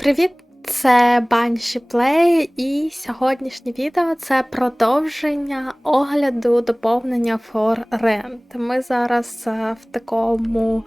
Привіт! Це Банші Плей, і сьогоднішнє відео це продовження огляду доповнення For Rent. Ми зараз е, в такому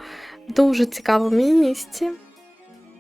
дуже цікавому місці.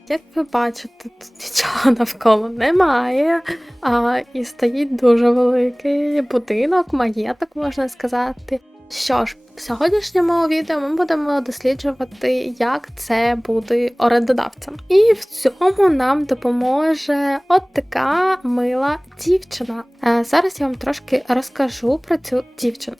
Як ви бачите, тут нічого навколо немає. А, І стоїть дуже великий будинок, маєток, можна сказати. Що ж, в сьогоднішньому відео ми будемо досліджувати, як це бути орендодавцем. І в цьому нам допоможе от така мила дівчина. Е, Зараз я вам трошки розкажу про цю дівчину.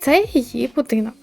Це її будинок.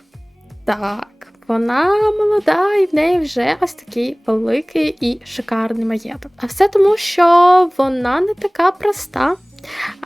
Так, вона молода, і в неї вже ось такий великий і шикарний маєток. А все тому, що вона не така проста.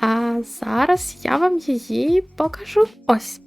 А зараз я вам її покажу. Ось.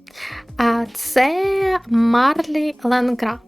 Це Марлі Ленгра.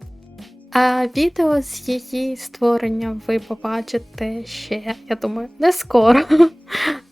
А відео з її створення ви побачите ще, я думаю, не скоро.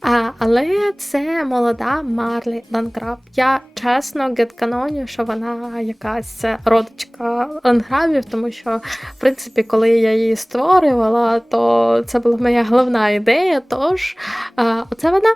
А, Але це молода Марлі Ланграб. Я чесно гетканоню, що вона якась родичка ланграбів, тому що, в принципі, коли я її створювала, то це була моя головна ідея. Тож, а, оце вона.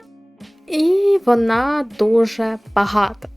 І вона дуже багата.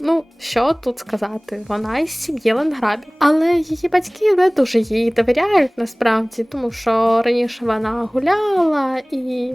Ну, що тут сказати, вона із сім'ї Ленграбів. Але її батьки не дуже їй довіряють насправді, тому що раніше вона гуляла і,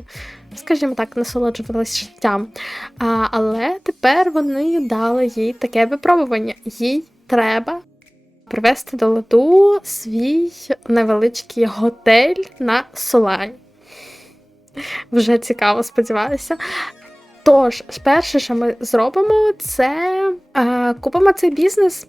скажімо так, насолоджувалась життям. А, Але тепер вони дали їй таке випробування. Їй треба привести до ладу свій невеличкий готель на Солані. Вже цікаво, сподіваюся. Тож, перше, що ми зробимо, це е, купимо цей бізнес.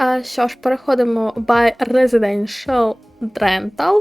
Е, що ж, переходимо by Residential Rental.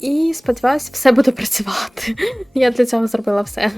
І сподіваюся, все буде працювати. Я для цього зробила все.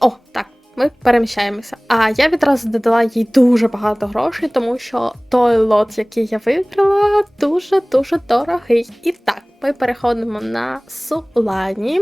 О, так, ми переміщаємося. А я відразу додала їй дуже багато грошей, тому що той лот, який я вибрала, дуже-дуже дорогий. І так, ми переходимо на Сулані.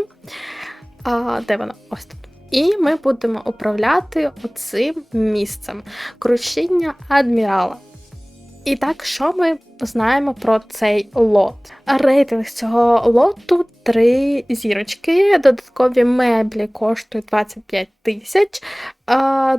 А, Де вона? Ось тут. І ми будемо управляти оцим місцем крушіння адмірала. І так, що ми знаємо про цей лот? Рейтинг цього лоту 3 зірочки, додаткові меблі коштують 25 тисяч.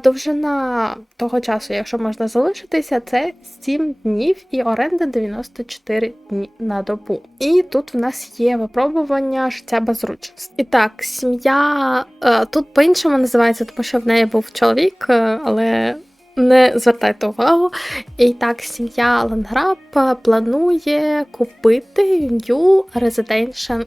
Довжина того часу, якщо можна залишитися, це 7 днів і оренда 94 дні на добу. І тут в нас є випробування життя без ручності. І так, сім'я е, тут по-іншому називається, тому що в неї був чоловік, е, але не звертайте увагу. І так, сім'я Ленграб планує купити New Residential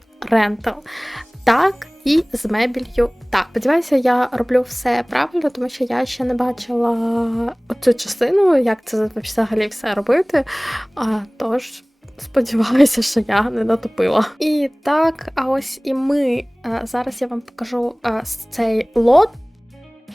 Rental. Так, і з мебілью. Так, сподіваюся, я роблю все правильно, тому що я ще не бачила цю частину, як це взагалі все робити. А, Тож. Сподіваюся, що я не натопила. І так, а ось і ми. Зараз я вам покажу цей лот.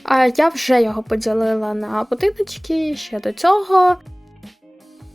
А я вже його поділила на будиночки ще до цього.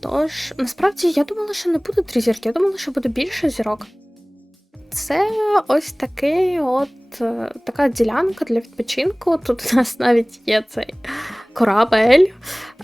Тож, насправді, я думала, що не буде три зірки, я думала, що буде більше зірок. Це ось такий от е, така ділянка для відпочинку. Тут у нас навіть є цей корабель.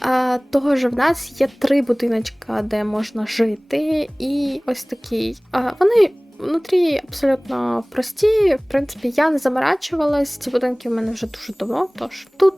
А, Того ж в нас є три будиночка, де можна жити. І ось такий. А, Вони внутрі абсолютно прості. В принципі, я не заморачувалась. Ці будинки в мене вже дуже давно. Тож тут,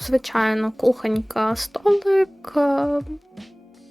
звичайно, кухонька, столик, е,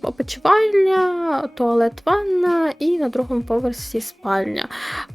опочивальня, туалет, ванна і на другому поверсі спальня.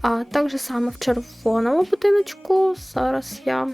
А так саме в червоному будиночку. Зараз я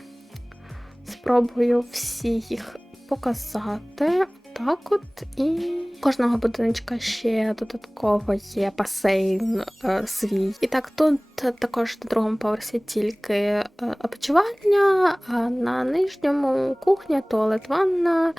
спробую всі їх показати так от. І кожного будиночка ще додатково є басейн е, свій. І так, тут також на другому поверсі тільки е, опочивальня, а на нижньому кухня, туалет, ванна,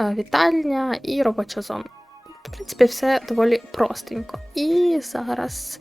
е, вітальня і робоча зона. В принципі, все доволі простенько. І зараз.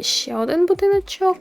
Ще один будиночок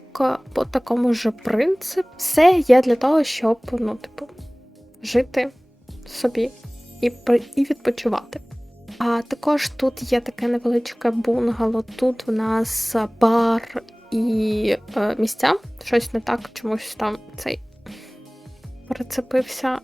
по такому ж принципу. Все є для того, щоб ну, типу, жити собі і і відпочивати. А також тут є таке невеличке бунгало. Тут в нас бар і е, місця. Щось не так, чомусь там цей прицепився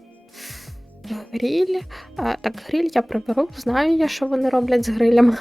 гріль. Е, так, гриль я приберу, знаю я, що вони роблять з грилями.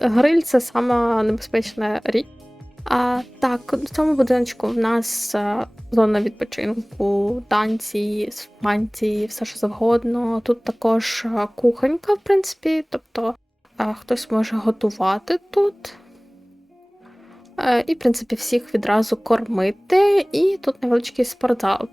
Гриль це сама небезпечна річ. А, так, в цьому будиночку в нас а, зона відпочинку, танці, манці, все що завгодно. Тут також а, кухонька, в принципі, тобто а, хтось може готувати тут. Е, І, в принципі, всіх відразу кормити. І тут невеличкий спортзал.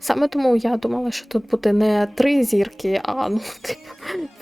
Саме тому я думала, що тут буде не три зірки, а ну,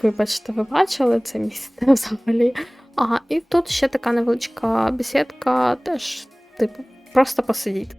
вибачте, ви бачили це місце взагалі. А, і тут ще така невеличка бесідка, теж, типу, просто посидіти.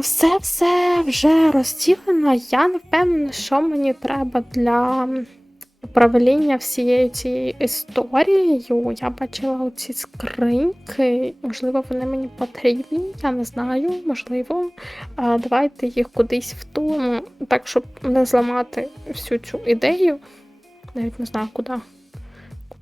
Все все вже розділено. Я не впевнена, що мені треба для управління всією цією історією. Я бачила оці скриньки. Можливо, вони мені потрібні, я не знаю, можливо. Давайте їх кудись втулимо, так, щоб не зламати всю цю ідею. Навіть не знаю, куди.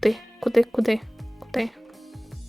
Куди, куди, куди, куди.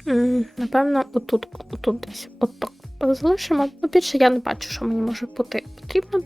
М, Напевно, отут, отут десь. Отак. Залишимо. Ну, більше я не бачу, що мені може бути потрібно.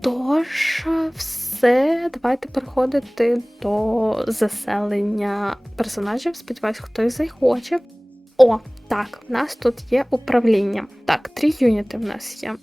Тож, все, давайте переходити до заселення персонажів. Сподіваюсь, хтось захоче. О, так, в нас тут є управління. Так, три юніти в нас є.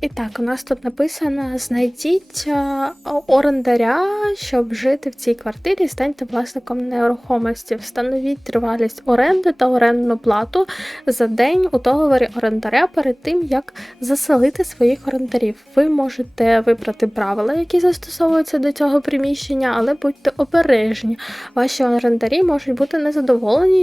І так, у нас тут написано: знайдіть е, орендаря, щоб жити в цій квартирі, станьте власником нерухомості, встановіть тривалість оренди та орендну плату за день у договорі орендаря перед тим, як заселити своїх орендарів. Ви можете вибрати правила, які застосовуються до цього приміщення, але будьте обережні. Ваші орендарі можуть бути незадоволені,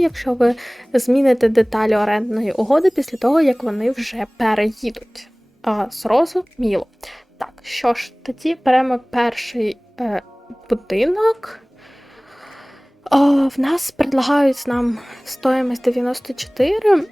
якщо ви зміните деталі орендної угоди після того, як вони вже переїдуть. А, зрозуміло. Так, що ж, тоді беремо перший е, будинок. О, в нас предлагають нам стоїмость 94.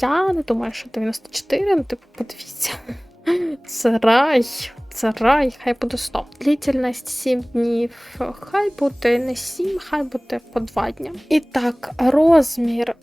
Я не думаю, що 94, ну, типу, подивіться. Це рай, це рай, хай буде 100. Длительність 7 днів, хай буде не 7, хай буде по 2 дні. І так, розмір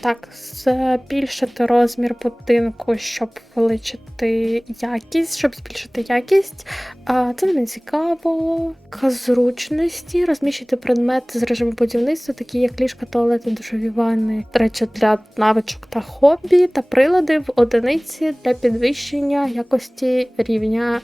Так, збільшити розмір будинку, щоб величити якість, щоб збільшити якість. А, Це не цікаво. К зручності розміщити предмети з режиму будівництва, такі як ліжка, туалети, душові ванни, речі для навичок та хобі, та прилади в одиниці для підвищення якості рівня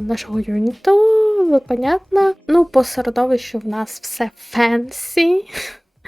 нашого юніту. Понятно. Ну, по середовищу в нас все фенсі.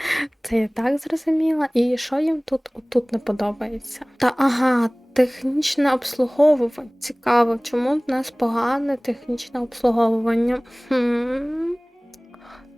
Це я так зрозуміла. І що їм тут тут не подобається? Та ага, технічне обслуговування. Цікаво, чому в нас погане технічне обслуговування? Хм.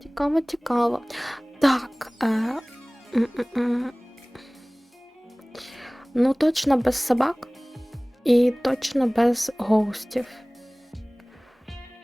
Цікаво, цікаво. Так. Е... Ну, точно без собак і точно без гостів.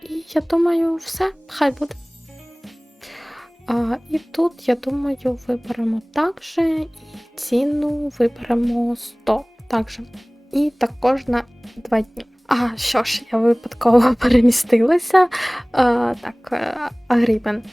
І я думаю, все, хай буде. А, І тут, я думаю, виберемо також і ціну виберемо 100 також. І також на 2 дні. А, що ж, я випадково перемістилася. А, Так, агрімент.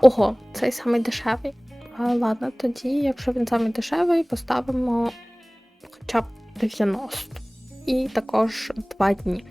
Ого, цей самий дешевий. А, Ладно, тоді, якщо він самий дешевий, поставимо хоча б 90. І також 2 дні.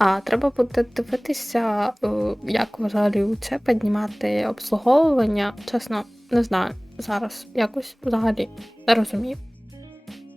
А треба буде дивитися, е, як взагалі у це піднімати обслуговування. Чесно, не знаю. Зараз якось взагалі не розумію.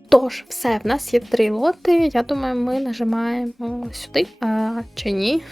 Тож, все, в нас є три лоти. Я думаю, ми нажимаємо сюди. А, Чи ні?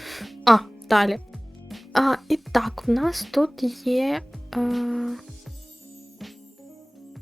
А, далі. А, І так, в нас тут є. А...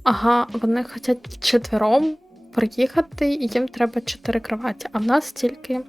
Ага, вони хочуть четвером приїхати, і їм треба чотири кроваті, а в нас тільки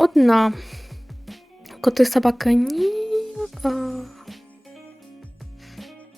одна. Коти собака ні.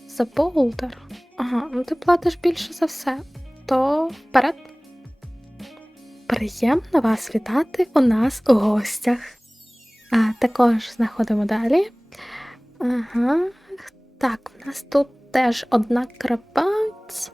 За болдер. Ага, ну ти платиш більше за все. То вперед. Приємно вас вітати у нас у гостях. А також знаходимо далі. Ага. Так, у нас тут теж одна кровать.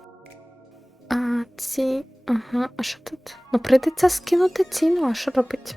А ці. Ага, а що тут? Ну, прийдеться скинути ціну, а що робить?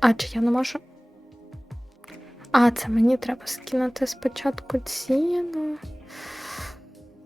А чи я не можу? А, це мені треба скинути спочатку ціну.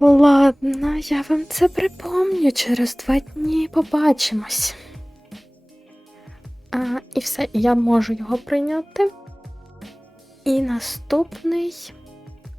Ладно, я вам це припомню. Через два дні побачимось. А, І все, я можу його прийняти. І наступний.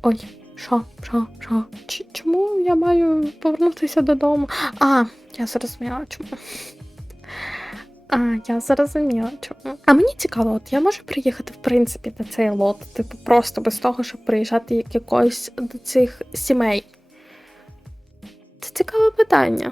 Ой, Що? Що? Що? Чому я маю повернутися додому? А, я зрозуміла, чому. А, я зрозуміла, чому. А мені цікаво, от я можу приїхати, в принципі, на цей лот, типу, просто без того, щоб приїжджати як якось до цих сімей. Це цікаве питання.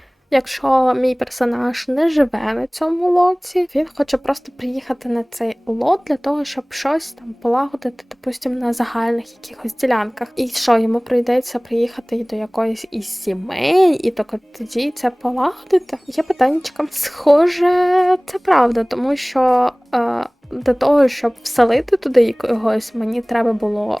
Якщо мій персонаж не живе на цьому лоті, він хоче просто приїхати на цей лот для того, щоб щось там полагодити, допустимо, на загальних якихось ділянках. І що йому прийдеться приїхати до якоїсь із сімей, і тільки тоді це полагодити? Є питаннячка. Схоже, це правда, тому що е, для того, щоб вселити туди когось, мені треба було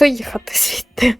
виїхати звідти.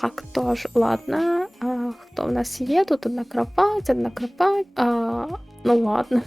Так, тож, ладно. А, хто в нас є? Тут одна кровать, одна кровать. А, ну ладно.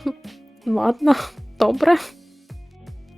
ладно, добре.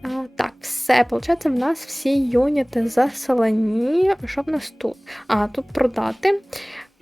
А, так, все, виходить, в нас всі юніти заселені. Що в нас тут? А, тут продати.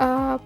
А,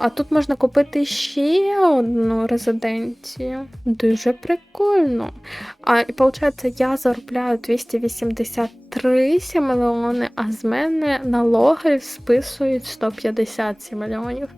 а тут можна купити ще одну резиденцію. Дуже прикольно. А і виходить, я заробляю 283 мільйони, а з мене налоги списують 150 мільйонів.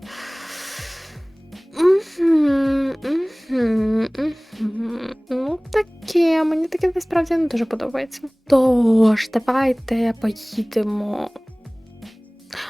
Ну, таке, мені таке насправді не дуже подобається. Тож, давайте поїдемо.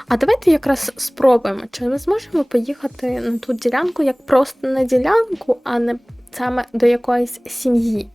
А давайте якраз спробуємо, чи ми зможемо поїхати на ту ділянку як просто на ділянку, а не саме до якоїсь сім'ї.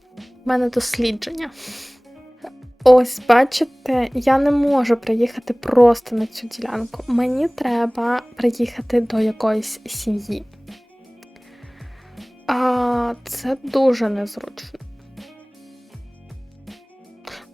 У мене дослідження. Ось, бачите, я не можу приїхати просто на цю ділянку. Мені треба приїхати до якоїсь сім'ї. А це дуже незручно.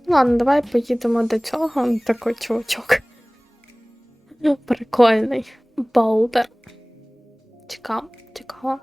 Ладно, давай поїдемо до цього. Такий чувачок. Прикольний. Болдер. Цікаво, цікаво.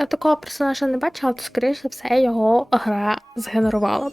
Я такого персонажа не бачила, то, скоріше все, його гра згенерувала.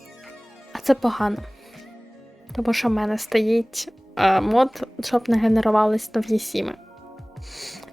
А це погано. Тому що в мене стоїть е, мод, щоб не генерувались нові сіми.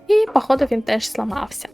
І, походу, він теж зламався.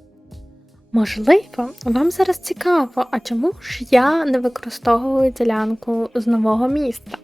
Можливо, вам зараз цікаво, а чому ж я не використовую ділянку з нового міста?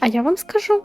А я вам скажу.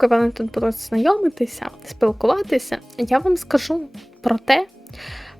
Поки вони тут будуть знайомитися, спілкуватися, я вам скажу про те,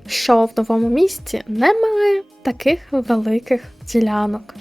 що в новому місті немає таких великих ділянок.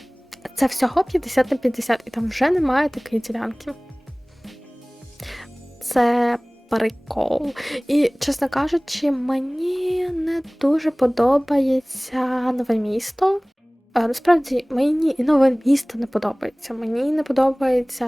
Це всього 50 на 50, і там вже немає такої ділянки. Це прикол. І, чесно кажучи, мені не дуже подобається нове місто. Насправді мені і нове місто не подобається. Мені не подобається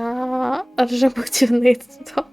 режим будівництва.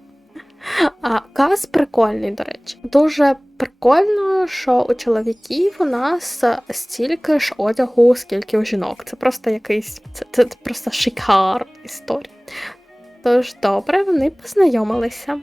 А каз прикольний, до речі. Дуже прикольно, що у чоловіків у нас стільки ж одягу, скільки у жінок. Це просто якийсь. Це, це просто шикар історія. Тож добре, вони познайомилися.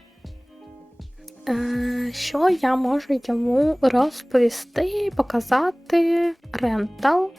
Е, що я можу йому розповісти, показати рентал.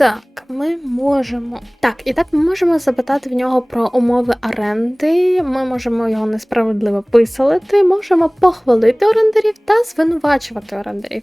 Так, ми можемо. Так, і так ми можемо запитати в нього про умови оренди. Ми можемо його несправедливо виселити, можемо похвалити орендарів та звинувачувати орендарів.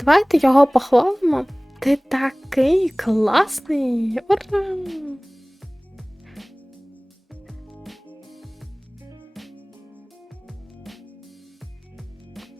Давайте його похвалимо. Ти такий класний! Ура!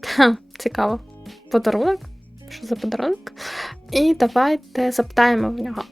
Ха, цікаво. Подарунок? Що за подарунок? І давайте запитаємо в нього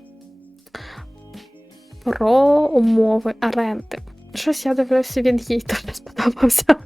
про умови оренди. Щось я дивлюся, він їй теж сподобався.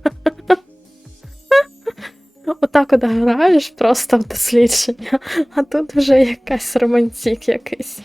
Отак от граєш просто в дослідження, а тут вже якась романтик якийсь.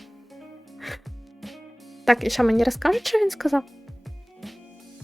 Так, і що мені розкажуть, що він сказав?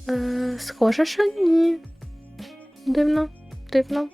Е, схоже, що ні. Дивно, дивно.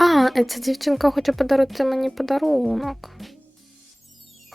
А, е, ця дівчинка хоче подарувати мені подарунок.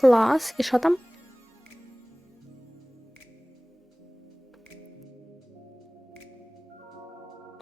Клас. І що там?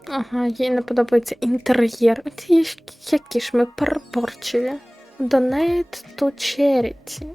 Ага, їй не подобається інтер'єр. Які ж ми переборчиві. Donate to charity.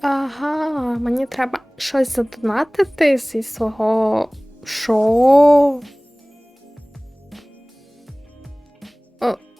Ага, мені треба щось задонатити зі свого шоу.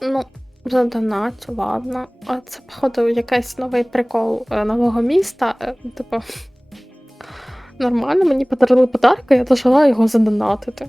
Ну, задонать, ладно. А це, походу, якийсь новий прикол е, нового міста. Е, Типу. Нормально, мені подарили подарок, а я дожила його задонатити.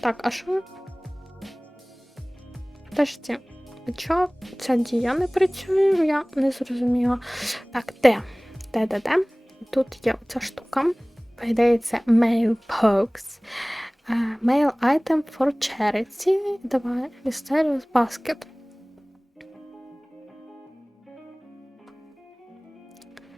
Так, а що? Подожди. А чого ця дія не працює? Я не зрозуміла. Так, де? Де, де, де? Тут є оця штука. По ідеї, це Mailbox. Mail item for charity. Давай, Mysterious Basket.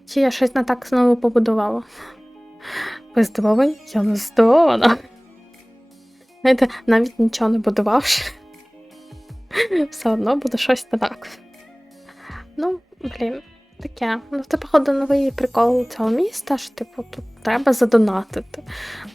Чи я щось не так знову побудувала? Ви здивовані? Я не здивована. Знаєте, навіть нічого не будувавши. Все одно буде щось не так. Ну, блін, таке. Ну, це, походу, новий прикол цього міста, що, типу, тут треба задонатити.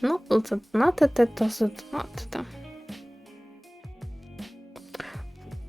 Ну, задонатити, то задонатити.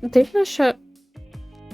Дивно, що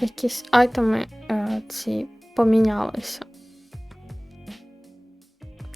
якісь айтеми е, ці помінялися.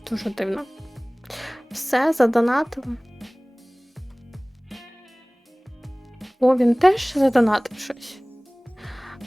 Дуже дивно. Все, задонатили. О, він теж задонатив щось.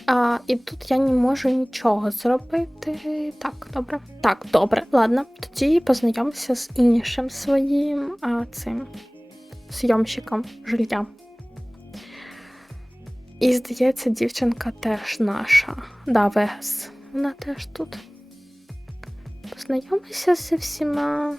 А, і тут я не можу нічого зробити. Так, добре. Так, добре, ладно. Тоді познайомся з іншим своїм а, цим зйомщиком жилья. І здається, дівчинка теж наша. Да, Вегас. Вона теж тут. Познайомися зі всіма.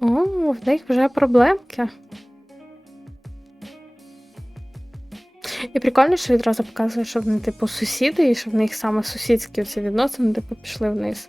О, в них вже проблемки. І прикольно, що відразу показує, що вони, типу, сусіди, і що в них саме сусідські всі відносини, типу, пішли вниз.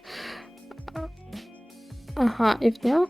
Ага, і в нього.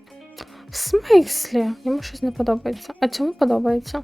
В смислі? Йому щось не подобається. А чому подобається?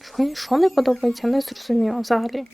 Що, що не подобається? Не зрозуміло взагалі.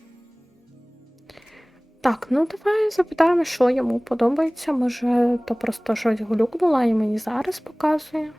Так, ну давай запитаємо, що йому подобається. Може, то просто щось глюкнуло і мені зараз показує.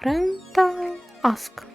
Рента Аск.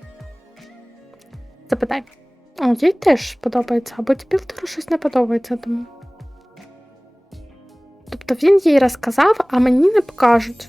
Запитай. О, їй теж подобається, або Білтеру щось не подобається тому. Тобто він їй розказав, а мені не покажуть.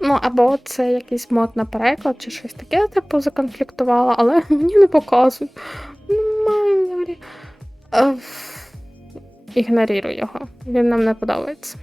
Ну, або це якийсь мод на переклад, чи щось таке, типу, законфліктувало, але мені не показують. Немає. Е, Ігнорірую його. Він нам не подобається.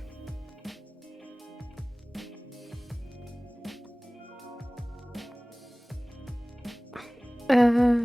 Е,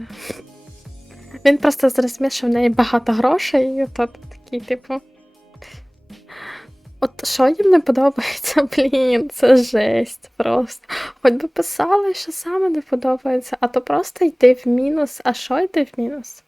Він просто зрозумів, що в неї багато грошей, і то такий, типу. От що їм не подобається, блін, це жесть просто. Хоч би писали, що саме не подобається, а то просто йти в мінус. А що йти в мінус?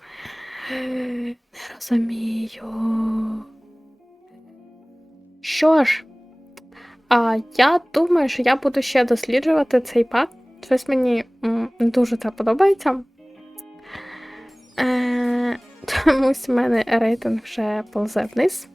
Не розумію. Що ж, а я думаю, що я буду ще досліджувати цей пак. Щось мені дуже це подобається. Е, Чомусь в мене рейтинг вже ползе вниз.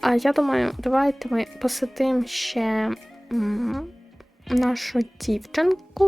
А я думаю, давайте ми посетимо ще м, нашу дівчинку.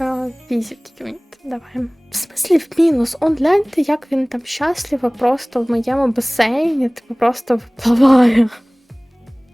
Е, Visit Unit. Давай. В смислі в мінус. Он гляньте, як він там щасливо просто в моєму басейні, типу просто впливає.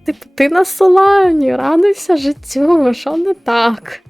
Типу, ти на солані, радуйся життю, що не так?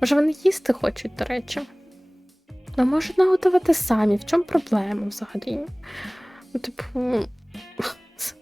Може, вони їсти хочуть, до речі. Ну, можуть наготувати самі, в чому проблема взагалі? Ну, типу,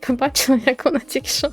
ви бачили, як вона тільки що.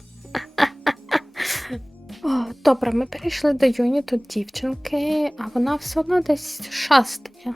О, добре, ми перейшли до юніту дівчинки, а вона все одно десь шастає.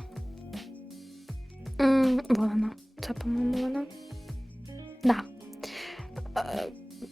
Вона. Це, по-моєму, вона. Да.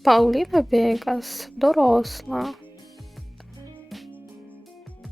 Пауліна Вегас, доросла.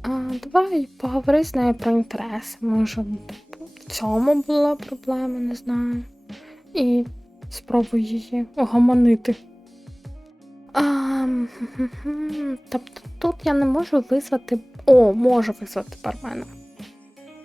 А, давай поговори з нею про інтереси. Може, типу, в цьому була проблема, не знаю. І спробуй її огомонити. А, тобто тут я не можу визвати. О, можу визвати бармена.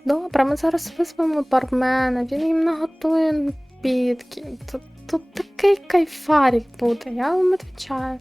Добре, ми зараз визвемо бармена, він їм наготує напітки. Тут, тут такий кайфарік буде, я вам відвічаю.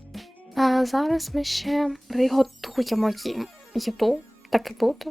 А зараз ми ще приготуємо їм їду. Так і буде.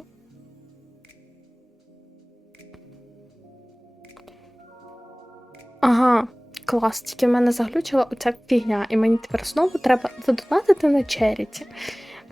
Ага, клас, тільки в мене заглючила оця фігня, і мені тепер знову треба задонатити на черіті.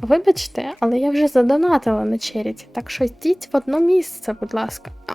Вибачте, але я вже задонатила на черіті, так що йдіть в одно місце, будь ласка. А,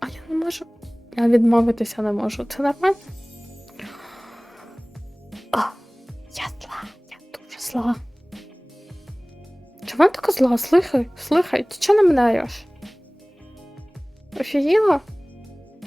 а я не можу. Я відмовитися не можу. Це нормально? Зла. Я така зла? Слухай, слухай, ти чого на мене ореш? Офігіла?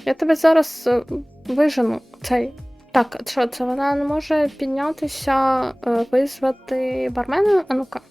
Я тебе зараз е, вижену цей. Так, що це вона не може піднятися, е, визвати бармена? А ну-ка.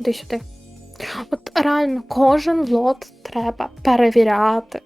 Іди сюди. От реально кожен лот треба перевіряти.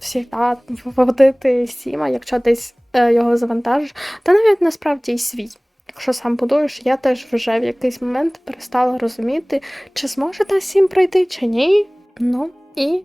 Всігда виводити сіма, якщо десь його завантажиш. Та навіть насправді і свій. Якщо сам будуєш, я теж вже в якийсь момент перестала розуміти, чи зможе та сім пройти, чи ні. Ну і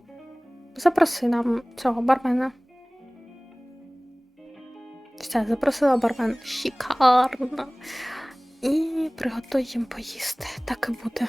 запроси нам цього бармена. Все, запросила бармен. Шикарно. І приготуй їм поїсти. Так і буде.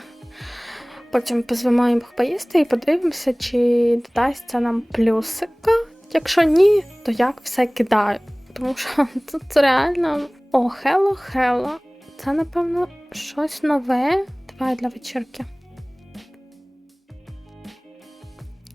Потім позвемо їм поїсти і подивимося, чи додасться нам плюсика. Якщо ні, то як все кидаю. Тому що тут реально. О, хело, хело. Це, напевно, щось нове. Давай для вечірки.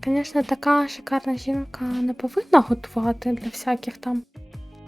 Звісно, така шикарна жінка не повинна готувати для всяких там.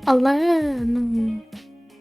Але, ну,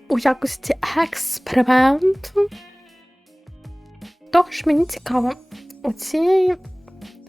у якості експерименту. Тож мені цікаво, оцей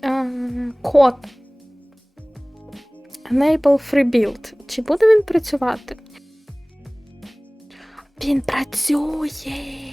е, код Enable Free Build, чи буде він працювати? Він працює.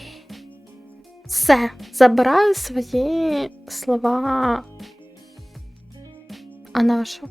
Все, забираю свої слова. А нашу?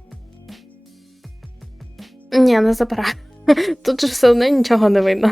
Ні, не забираю. Тут же все одно нічого не видно.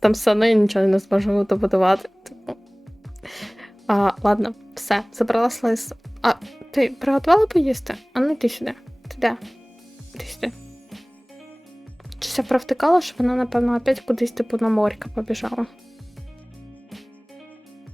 Там все одно я нічого не зможу добудувати. А, Ладно, все, забрала слайс. А ти приготувала поїсти? А ну йди сюди. Ти де? Іди сюди. Чи я провтикала, що вона, напевно, опять кудись типу на морька побіжала.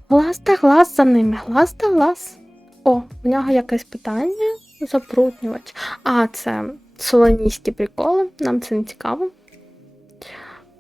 Глаз та глаз за ними, глаз та глаз. О, в нього якесь питання. Забруднювач. А, це солоністі приколи, нам це не цікаво.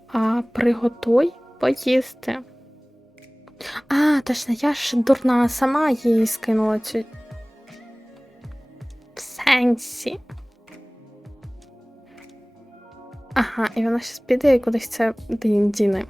А приготуй поїсти. А, точно, я ж дурна сама її скинула цю. В сенсі. Ага, і вона щас піде і кудись це діне.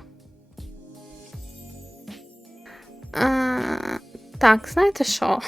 Так, знаєте що?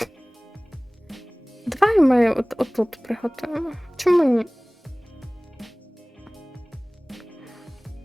Давай ми от, отут приготуємо. Чому ні?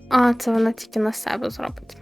А, це вона тільки на себе зробить.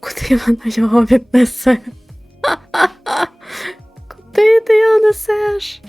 Куди вона його віднесе? Куди ти його несеш?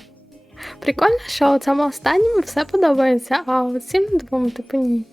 Прикольно, що цьому останньому все подобається, а цим двом типу ні.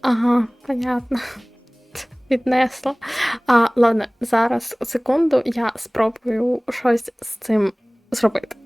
Ага, понятно. Віднесла. А, ладно, зараз секунду я спробую щось з цим зробити.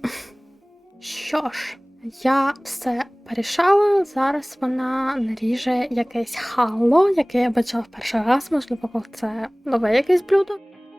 Що ж, я все порішала. Зараз вона наріже якесь хало, яке я бачила в перший раз, можливо, це нове якесь блюдо.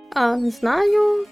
А, Не знаю.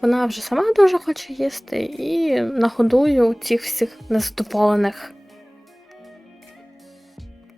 Вона вже сама дуже хоче їсти і нагодую цих всіх незадоволених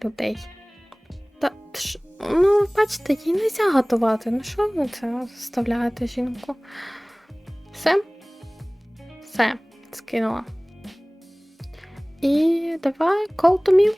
людей. Та, ну, бачите, їй не можна готувати. Ну що ви це заставляєте жінку? Все? Все, скинула. І давай call to meal.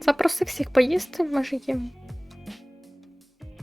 Запроси всіх поїсти, може їм.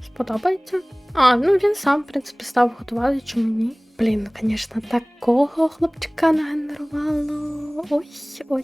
Сподобається? А, ну він сам, в принципі, став готувати, чому ні. Блін, звісно, такого хлопчика нагенерувало. Ой, ой.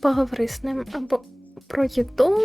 Поговори з ним або про їду.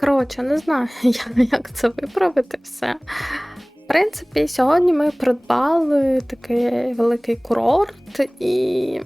Коротше, не знаю, як це виправити все. В принципі, сьогодні ми придбали такий великий курорт і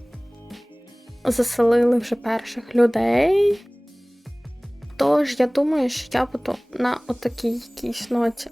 заселили вже перших людей. Тож, я думаю, що я буду на отакій якійсь ноті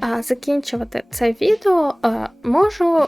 а, закінчувати це відео. Можу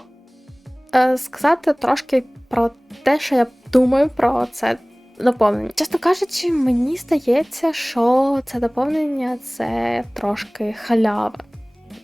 е, сказати трошки про те, що я думаю про це доповнення. Чесно кажучи, мені здається, що це доповнення це трошки халяве.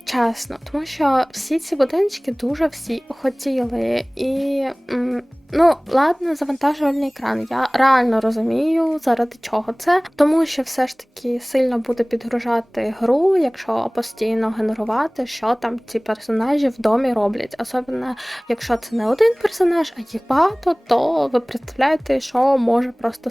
чесно, тому що всі ці будиночки дуже всі хотіли. І м, ну, ладно, завантажувальний екран. Я реально розумію, заради чого це, тому що все ж таки сильно буде підгружати гру, якщо постійно генерувати, що там ці персонажі в домі роблять. Особливо, якщо це не один персонаж, а їх багато, то ви представляєте, що може просто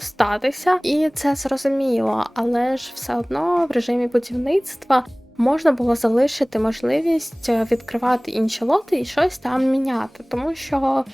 статися. І це зрозуміло, але ж все одно в режимі будівництва. Можна було залишити можливість е, відкривати інші лоти і щось там міняти, тому що,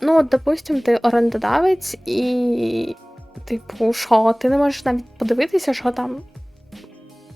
ну, от, допустим, ти орендодавець і, типу, що, ти не можеш навіть подивитися, що там.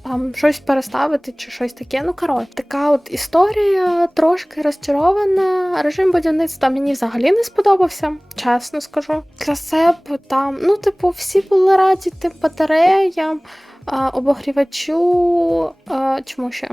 Там щось переставити чи щось таке. Ну, коротше, така от історія трошки розчарована. Режим будівництва мені взагалі не сподобався, чесно скажу. Себе там, ну, типу, всі були раді тим батареям, обогрівачу, чому ще?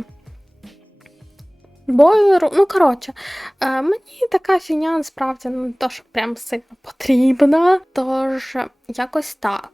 Бойлеру, ну коротше, е, мені така фігня насправді не то, що прям сильно потрібна. Тож, якось так.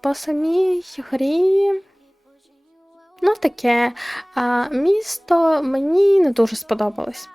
По самій грі. Ну, таке місто мені не дуже сподобалось.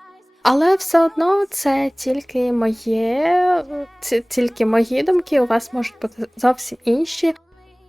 Але все одно це тільки моє, ці- тільки мої думки, у вас можуть бути зовсім інші.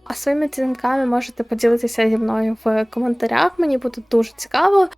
А своїми думками можете поділитися зі мною в коментарях. Мені буде дуже цікаво.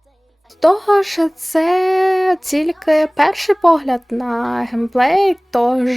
Того ж, це тільки перший погляд на геймплей, тож,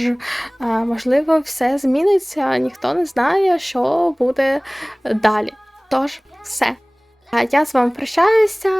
можливо, все зміниться, ніхто не знає, що буде далі. Тож, все. Я з вами прощаюся.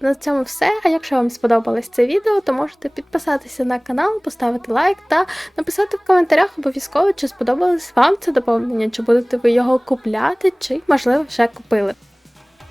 На цьому все. А якщо вам сподобалось це відео, то можете підписатися на канал, поставити лайк та написати в коментарях обов'язково, чи сподобалось вам це доповнення, чи будете ви його купляти, чи, можливо, вже купили.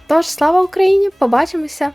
Тож, слава Україні! Побачимося!